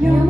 No.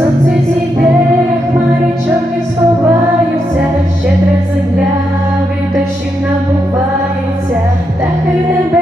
Сонце зійде, хмари чорні сховаються, щедра земля від дощів набувається, птахи небесні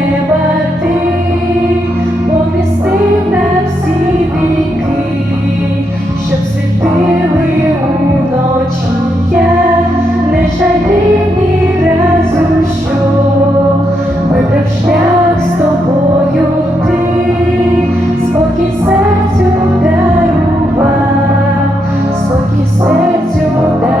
серцю.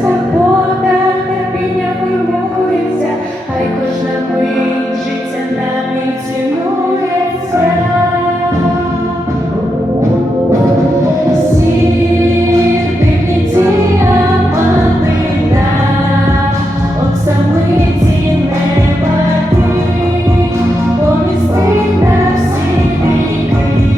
está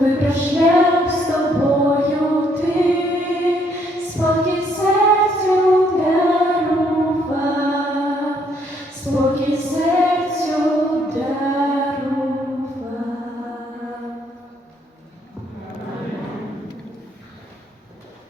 вибрав шлях з тобою ти, спокій серцю дарував, спокій серцю.